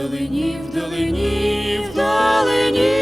Вдалині, вдалині, вдалині,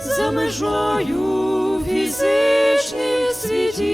за межою фізичних світів,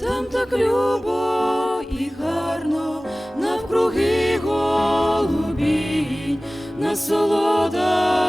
там так любо і гарно навкруги голубінь, насолода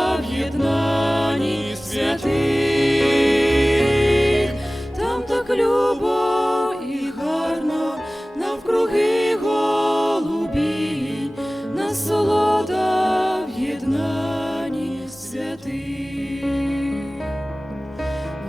єднанні святих.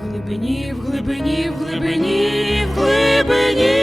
В глибині, в глибині, в глибині, в глибині,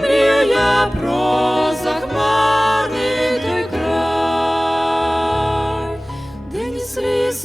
мрію я про захмарний де ні сліз,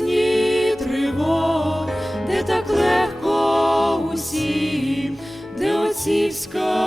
де так легко усім, де отцівська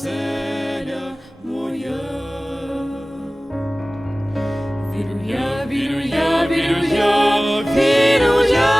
оселя моя. Вірю я, вірю я, вірю я, вірю я,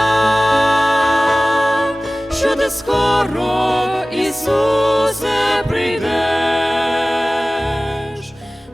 що ти скоро, Ісусе, прийдеш,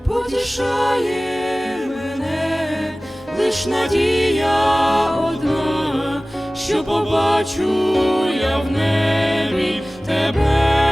потішає мене лиш надія одна, що побачу я в небі тебе,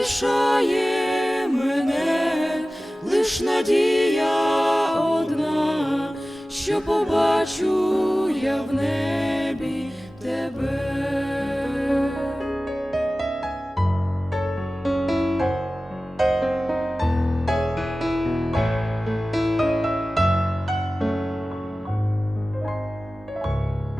потішає мене лиш надія одна, що побачу я в небі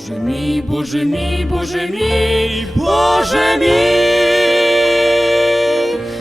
Боже мій, Боже мій, Боже мій, Боже мій,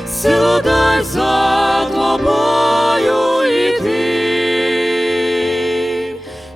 силу дай за тобою йти,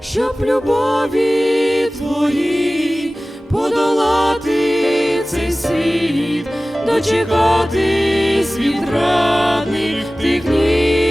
щоб любові твої подолати цей світ, дочекатись відрадних тих днів,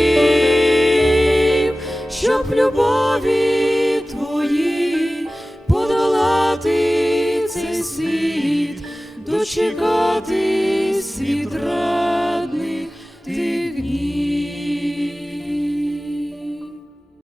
цей світ, дочекатись відра.